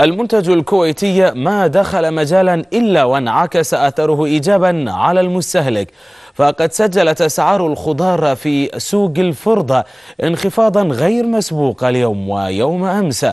المنتج الكويتي ما دخل مجالا إلا وانعكس أثره إيجابا على المستهلك. فقد سجلت أسعار الخضار في سوق الفرضة انخفاضا غير مسبوق اليوم ويوم أمس.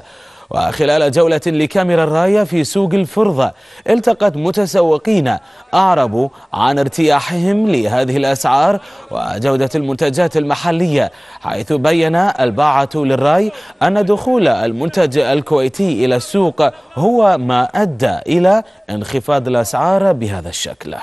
وخلال جولة لكاميرا الراية في سوق الفرضة التقت متسوقين أعربوا عن ارتياحهم لهذه الأسعار وجودة المنتجات المحلية حيث بين الباعة للرأي أن دخول المنتج الكويتي إلى السوق هو ما أدى إلى انخفاض الأسعار بهذا الشكل.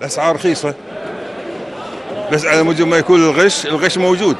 الأسعار رخيصة. بس على مود ما يكون الغش الغش موجود.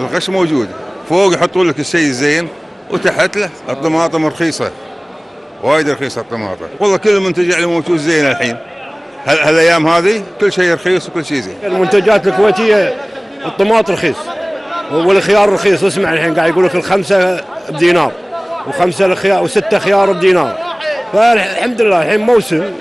الغش موجود. فوق يحطوا لك الشيء الزين وتحت له. الطماطم رخيصة. وايد رخيصة الطماطم. والله كل المنتج يعني موجود زين الحين. هالأيام هذه كل شيء رخيص وكل شيء زين. المنتجات الكويتية الطماط رخيص. والخيار رخيص. اسمع الحين قاعد يقول لك الخمسة بدينار. وخمسة الخيار وستة خيار بدينار. فالحمد لله الحين موسم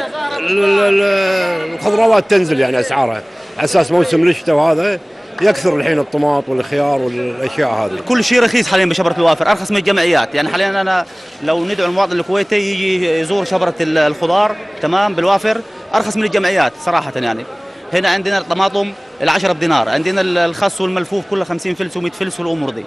الخضروات تنزل يعني أسعارها. على أساس موسم الشتاء وهذا يكثر الحين الطماط والخيار والأشياء هذه. كل شيء رخيص حاليا بشبرة الوافر أرخص من الجمعيات. يعني حاليا أنا لو ندعو المواطن الكويتي يجي يزور شبرة الخضار تمام بالوافر أرخص من الجمعيات صراحة يعني. هنا عندنا الطماطم العشرة بدينار عندنا الخس والملفوف كله 50 فلس و100 فلس والأمور دي.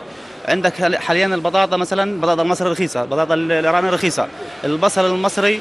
عندك حاليا البطاطا مثلا بطاطا المصري رخيصة البطاطا الإيراني رخيصة. البصل المصري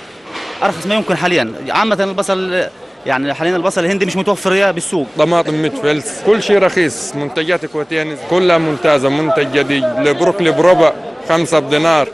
أرخص ما يمكن حاليا. عامة البصل يعني حاليا البصل الهندي مش متوفر بالسوق. طماطم متفلس كل شيء رخيص. منتجات كويتية كلها ممتازة. منتج جديد. البروكلي بربع خمسة بدينار.